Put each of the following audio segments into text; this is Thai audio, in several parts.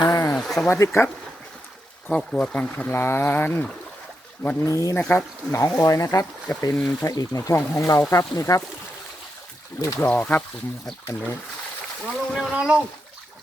อ่าสวัสดีครับ ครอบครัวพังคำล้าน วันนี้นะครับหนองออยนะครับ จะเป็นพระเอกในช่องของเราครับนี่ครับรูปหล่อครับผมครับอันนี้นอนลงเร็วนอนลง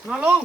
นอนลง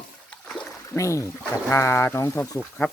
นี่จะพาน้องทองสุขครับ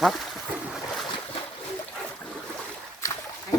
ครับ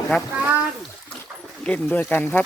ครับการเล่นด้วยกันครับ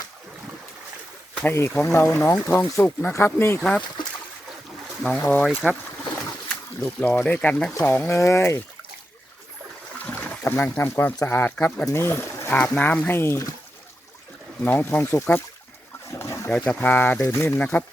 พระเอกของเราน้องทองสุขนะครับ นี่ครับ น้องออยครับรูปหล่อด้วยกันทั้งสองเลยกำลังทำความสะอาดครับ วันนี้อาบน้ำให้น้องทองสุขครับ เดี๋ยวจะพาเดินเล่นนะครับ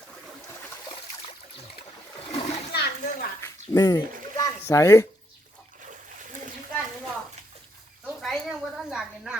การเรื่องอะนี่การใสนี่การนี่บอกสงสัยยังว่าท่านอยากเห็นน้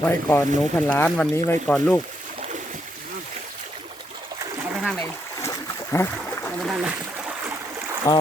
ไว้ก่อนหนูพันล้านวันนี้ไว้ก่อนลูกำเอาไปทางไหน ฮะเอาไปทางไหนเอา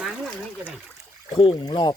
มาเรื่องนี้จะได้โค้งรอบ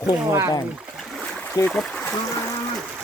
โค้งรอบบ้านคือครับมา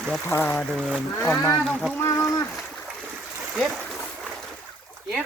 เดี๋ยวพาเดินมาเข้ามาบ้านต้องนะครับมามามาเก็บเก็บ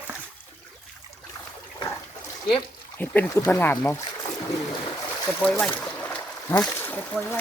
เก็บเห็นเป็นคือพลาดมั้งจะปล่อยไว้ฮะจะปล่อยไว้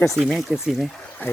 จะสีไหมจะสีไหมไอ้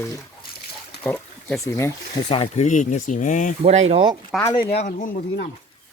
ก็ จะสีไหมให้สายถืออีกจะสีไหมบ่ได้ดอกป้าเลยแล้วคันหุ้นบ่ถือน้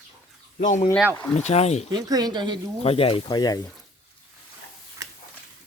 ำลองมึงแล้ว ไม่ใช่เห็นเคยเห็นจะเห็นอยู่คอใหญ่คอใหญ่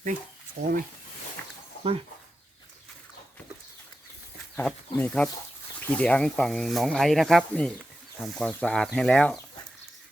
นี่โอ้ไหมมาครับนี่ครับ พี่เลี้ยงฝั่งหน้องไอ้นะครับ นี่ทำความสะอาดให้แล้ว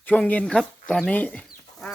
ช่วงเย็นครับตอนนี้อ่า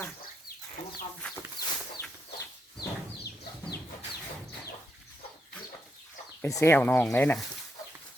ไปแซวน้องเลยน่ะ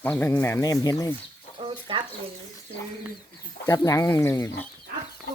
บางหนึ่งเนี่ยเนมเห็นนี่เออจับเองจับหยังหนึ่งจับกู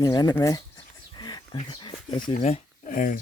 นี่ไหมนี่ไหมจะสีไหมเออ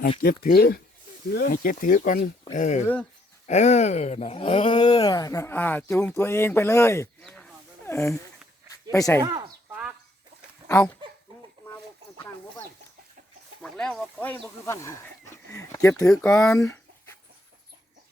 ให้เก็บถือเออให้เก็บถือก่อนเออเออ เออนะเออนะอ่าจูงตัวเองไปเลย เออ ไปใส่ปากเอามาบอกทางบ่ไปบอก แล้วว่าก้อยบ่คือพันเก็บถือก่อน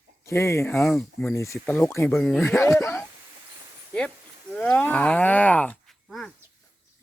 โอเคเอามือนี้สิตลกให้เบิ่งเก็บเอออ่ามา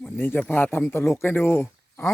วันนี้จะพาทำตลกให้ดู เอา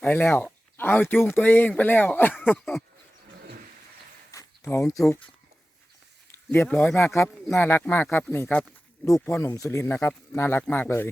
ไปแล้ว เอาจูงตัวเองไปแล้ว ท้องจุก เรียบร้อยมากครับ น่ารักมากครับนี่ครับ ลูกพ่อหนุ่มสุรินทร์นะครับ น่ารักมากเลย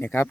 นี่ครับ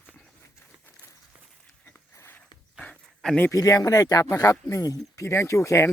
อันนี้พี่เลี้ยงไม่ได้จับนะครับ นี่ พี่เลี้ยงชูแขน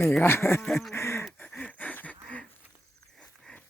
นี่ครับ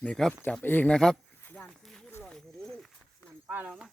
นี่ครับจับเองนะครับยานซีพูดลอยเฮ้ยนั่นป้าแล้วนะ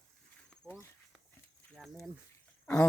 โอ้ยานเลนเอา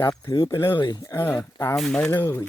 จับถือไปเลย เออ ตามไปเลย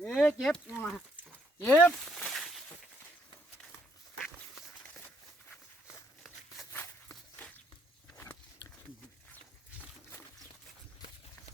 เอ๊ะเจ็บมาเจ็บ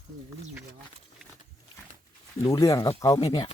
โอ้ยดีเลยวะ รู้เรื่องกับเขาไหมเนี่ย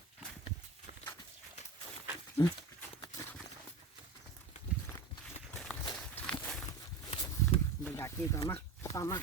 เดี๋ยวอยากกินต่อมาตามมา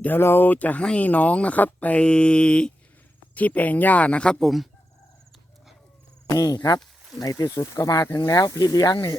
เดี๋ยวเราจะให้น้องนะครับไปที่แปลงหญ้านะครับ ผม นี่ครับ ในที่สุดก็มาถึงแล้ว พี่เลี้ยงนี่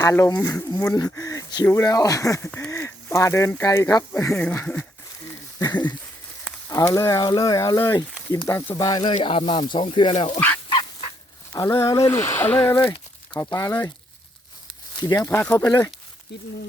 อารมณ์มุนชิวแล้วป่าเดินไกลครับ เอาเลยเอาเลยเอาเลยกินตามสบายเลยอาบน้ำสองเทือแล้ว เอาเลยเอาเลยลูกเอาเลยเอาเลย เข้าป่าเลย พี่เลี้ยงพาเข้าไปเลยปิดมือ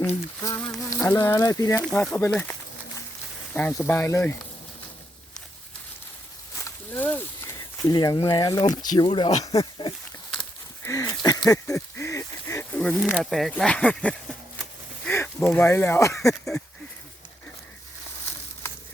อืมมามามาเอาเลยเอาเลยพี่เลี้ยงพาเข้าไปเลย ตามสบายเลยเรื่องพี่เลี้ยงเมื่อยอารมณ์ชิวเดี๋ยวมันเหงื่อแตกแล้วบ่ไหว้แล้ว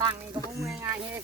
ตั้งนี่ก็บ่ง่ายๆเฮ้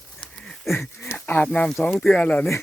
อาบน้ำสองเทื่อแล้วนี่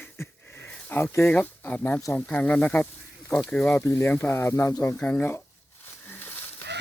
โอเคครับ อาบน้ำสองครั้งแล้วนะครับ ก็คือว่าพี่เลี้ยงพาอาบน้ำสองครั้งแล้ว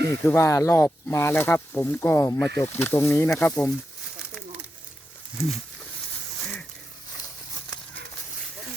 นี่คือว่ารอบมาแล้วครับ ผมก็มาจบอยู่ตรงนี้นะครับ ผม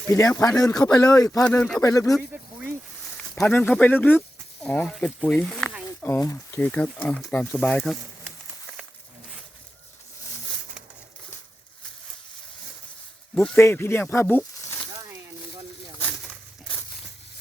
พี่เลี้ยงพาเดินเข้าไปเลยพาเดินเข้าไปลึกเป็นปุ๋ยๆพาเดินเข้าไปลึกๆอ๋อเป็นปุ๋ยปุ๋ยให้อ๋อโอเคครับอ่าตามสบายครับบุฟเฟ่ต์พี่เลี้ยงผ้าบุ๊กแล้วให้อันนี้ก่อนเดี๋ยวก่อน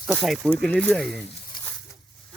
ก็ใส่ปุ๋ยไปเรื่อยๆเลย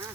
ฮะ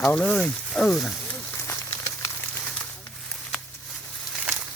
เอาเลย เออนะ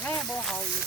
แม่บ่เอาอีก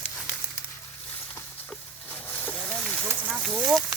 เดี๋ยวได้มีทุกนะทุกข์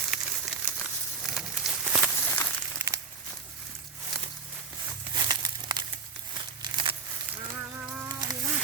มามามามาพี่มา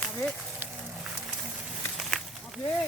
เอาพี่เอาพี่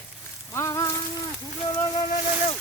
มามามามาทุกข์เร็วเร็วเร็วเร็วเร็วเร็ว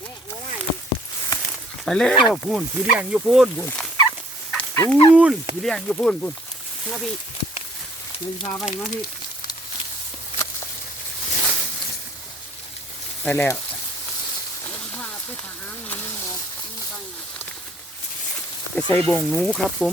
แม่เอาไว้อีก ไปแล้วพูนพี่เลี้ยงอยู่พูนพูนพูนพี่เลี้ยงอยู่พูนพูนมาพี่เดินพาไปมาพี่ไปแล้วเดินพาไปทหารมันหมดมันไปอะไปใส่บ่วงหนูครับผม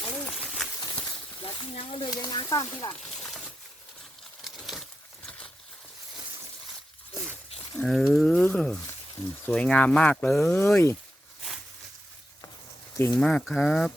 เอาเลยอย่าที่ยังเอาเลยอย่ายังตามพี่ล่ะ เออ สวยงามมากเลย เก่งมากครับ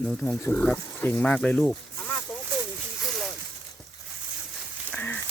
หนูทองสุกครับ เก่งมากเลยลูกอามาสองตัวนี่ทีขึ้นเลย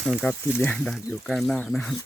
นู่นครับที่เลี้ยงดัดอยู่ข้างหน้านะครับ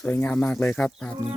สวยงามมากเลยครับภาพนี้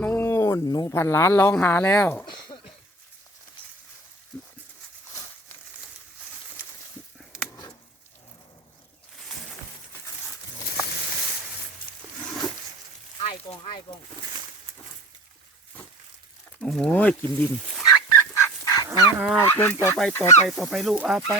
นู่นหนูพันล้านร้องหาแล้ว ไอ้กองไอ้กองโอ้ยกินดินอ้าวเดินต่อไปต่อไปต่อไปลูกเอาไป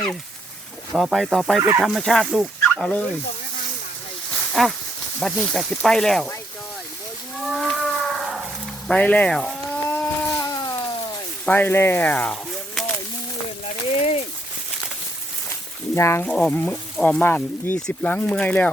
ต่อไปต่อไปเป็นธรรมชาติลูกเอาเลยกองให้ทางด่างเลยอะบัดนี้จะสิไปแล้วไปจอยโบอยูไปแล้วไปแล้วยบร้อยหมูเอ็นละดิยางอ้อมมืออ้อมบ้านยี่สิบหลังเมื่อยแล้ว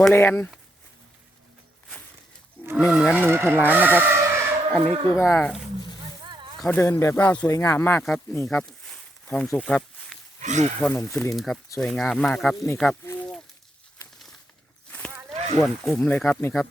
บแลน ไม่เหมือนหนูพันล้านนะครับ อันนี้คือว่าเขาเดินแบบว่าสวยงามมากครับนี่ครับ ทองสุกครับลูกพ่อหนุ่มสุรินครับ สวยงามมากครับนี่ครับอ้วนกลุ่มเลยครับนี่ครับ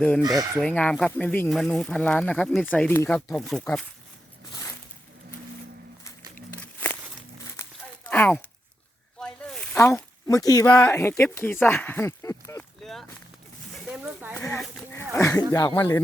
เดินแบบสวยงามครับ ไม่วิ่งมนูพันล้านนะครับ นิสัยดีครับทองสุกครับอ้าวเอา เมื่อกี้ว่าให้เก็บขี่สร้าง เหลือเต็มรถสายแล้วทิ้งแล้วอยากมาเล่น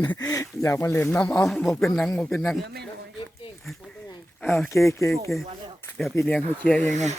อยากมาเล่นน้ำเอาบ่เป็นหนังบ่เป็นหนังเหลือแม่นเก็บเองมันเป็นไงอ่าโอเคโอเคโอเคโอ้วันแล้วเดี๋ยวพี่เลี้ยงเขาเคลียร์เองนะ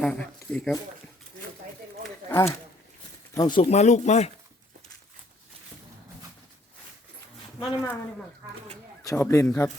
อ่าโอเคครับอะทองสุกมาลูกมา มามามามาชอบเล่นครับ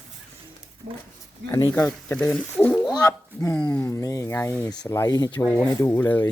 อันนี้ก็จะเดินอ้วบอืมนี่ไงสไลด์ให้โชว์ให้ดูเลย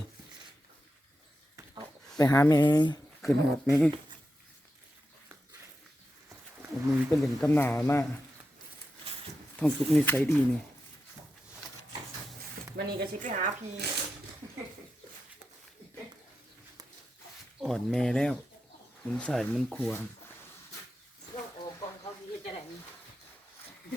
ไปหาเมย์ขึ้นหอดเมย์มึงเป็นเล่นกำหนามากทองสุกนิสัยดีนี่วันนี้ก็ชิไปหาพีอ่อนแม่แล้วมันใส่มันควร ช่วงออกกองเขาพีจะได้นี่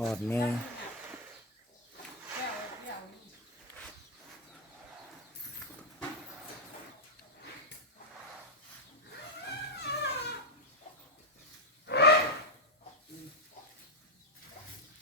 อ่อนแม่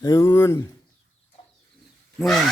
เอินนู่น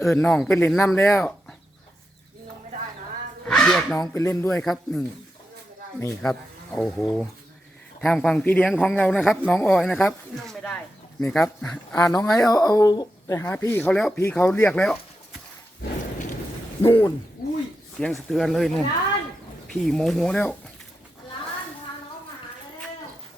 เอินน้องไปเล่นน้ำแล้วเรียกน้องไปเล่นด้วยครับนี่นี่ครับ โอ้โห ทางฝั่งพี่เลี้ยงของเรานะครับ น้องออยนะครับนั่งไม่ได้นี่ครับ อ่าน้องไอ้เอาเอาไปหาพี่เขาแล้ว พี่เขาเรียกแล้ว นู่นเสียงสะเทือนเลยนู่นพี่โมโหแล้ว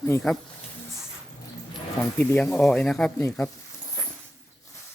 นี่ครับ ฝั่งพี่เลี้ยงออยนะครับ นี่ครับ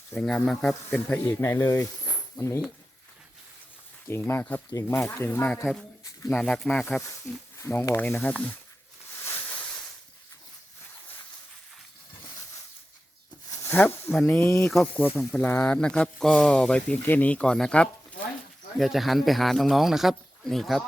สวยงามมากครับ เป็นพระเอกไหนเลย วันนี้ เก่งมากครับ เก่งมาก เก่งมากครับ น่ารักมากครับ น้องออยนะครับ ครับ วันนี้ครอบครัวพังพลาดนะครับ ก็ไว้เพียงแค่นี้ก่อนนะครับ เดี๋ยวจะหันไปหาน้องๆนะครับ นี่ครับ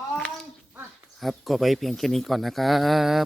ครับก็ไปเพียงแค่นี้ก่อนนะครับ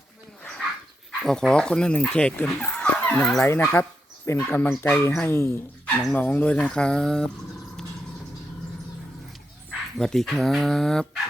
ก็ขอคนละหนึ่งแชร์กันหนึ่งไลค์นะครับ เป็นกำลังใจให้น้องๆด้วยนะครับสวัสดีครับ